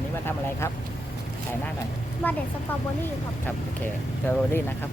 วันนี้มาทำอะไรครับถ่ายหน้าหน่อยมาเด็ดสตรอเบอรี่ครับ ครับ โอเค สตรอเบอรี่นะครับ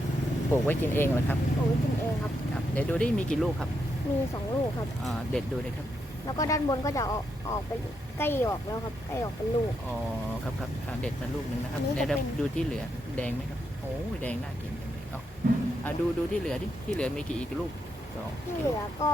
ปลูกไว้กินเองเหรอครับ ปลูกกินเองครับ ครับ เดี๋ยวดูดิมีกี่ลูกครับ มีสองลูกครับอ่าเด็ดดูเลยครับ แล้วก็ด้านบนก็จะออกออกเป็นใกล้ออกแล้วครับใกล้ออกเป็นลูก อ๋อ ครับครับอ่าเด็ดมาลูกหนึ่งนะครับอันนี้เดี๋ยวจะเราเป็นดูที่เหลือ แดงไหมครับ โอ้ยแดงน่ากินจังเลยเอาอ่าดูดูที่เหลือดิ ที่เหลือมีกี่อีกลูกสองที่เหลือก็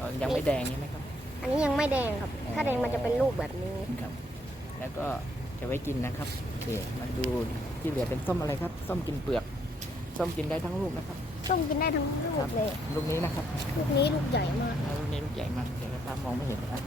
อ๋อยังไม่แดงใช่ไหมครับ อันนี้ยังไม่แดงครับ ถ้าแดงมันจะเป็นลูกแบบนี้ ครับ แล้วก็จะไว้กินนะครับโอเคมาดูที่เหลือเป็นส้มอะไรครับ ส้มกินเปลือก ส้มกินได้ทั้งลูกนะครับต้มกินได้ทั้งลูกเลยลูกนี้นะครับลูกนี้ลูกใหญ่มากอ่าลูกนี้ลูกใหญ่มากเดี๋ยวภาพมองไม่เห็นนะ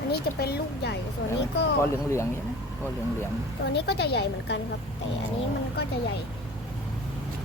อันนี้จะเป็นลูกใหญ่ส่วนนี้ก็พอเหลืองเหลืองๆเนี่ยนะพอเหลืองเหลืองตัวนี้ก็จะใหญ่เหมือนกันครับ แต่อันนี้มันก็จะใหญ่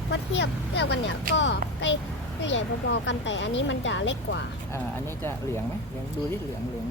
ว่าเทียบเทียบกันเนี่ยก็ใกล้ใกล้ใหญ่พอๆกันแต่อันนี้มันจะเล็กกว่าๆอ่าอันนี้จะเหลืองไหมเหลืองดูที่เหลืองเหลือง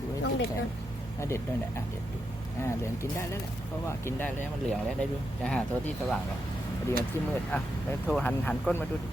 ดูให้ต้องเด็ดแข็ง นะๆอ่าเด็ดด้วยแหละอะเด็ดดูอ่าเหลืองกินได้แล้วแหละเพราะว่ากินได้แล้วมันเหลืองแล้วได้ดูจะหาตัวที่สว่างก่อนพอดีมันที่มืดอะแล้วโทรหันหันก้นมาดูดิ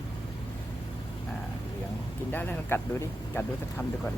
อ่าเหลืองกินได้แล้วลองกัดดูดิกัดดูสักคำดูก่อน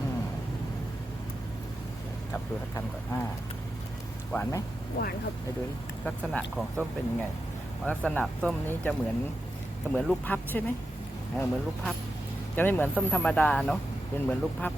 อืมกัดดูสักคำก่อนอ่าหวานไหมหวานครับไปดูลักษณะของส้มเป็นยังไง ลักษณะส้มนี้จะเหมือนจะเหมือนลูกพับใช่ไหมเออเหมือนลูกพับ จะไม่เหมือนส้มธรรมดาเนาะ เป็นเหมือนลูกพับ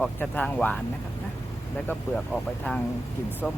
ออกจะทางหวานนะครับนะแล้วก็เปลือกออกไปทางกลิ่นส้ม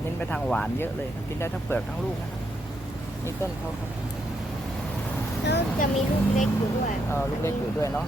เน้นไปทางหวานเยอะเลยครับกินได้ทั้งเปลือกทั้งลูกนะครับนี่ต้นเขาครับแล้วจะมีลูกเล็กอยู่ด้วยเออลูกเล็กอยู่ด้วยเนาะ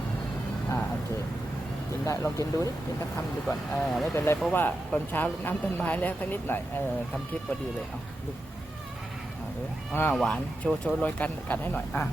อ่าโอเคกินได้ลองกินดูดิกินสักคำดูก่อนเออไม่เป็นไรเพราะว่าตอนเช้ารดน้ำต้นไม้แล้วสักนิดหน่อยเออทำคลิปพอดีเลยเอาลูกเอาเลยอ่าหวานโชว์โชว์โรยกันกัดให้หน่อยอะ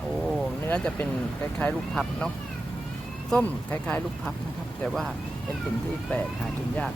โอ้เนื้อจะเป็นคล้ายๆลูกพับเนาะ ส้มคล้ายๆ ลูกพับนะครับ แต่ว่าเป็นสิ่งที่แปลกหากินยาก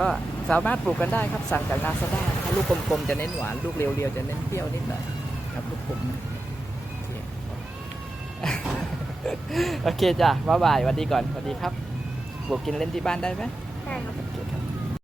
ก็สามารถปลูกกันได้ครับสั่งจากนาซาด้าถ้าลูกกลมๆจะเน้นหวาน ลูกเรียวๆจะเน้นเปรี้ยวนิดหน่อยครับลูกกลมนะโอเคโอเคจ้ะบ๊ายบายสวัสดีก่อนสวัสดีครับปลูกกินเล่นที่บ้านได้ไหมได้ครับโอเคครับ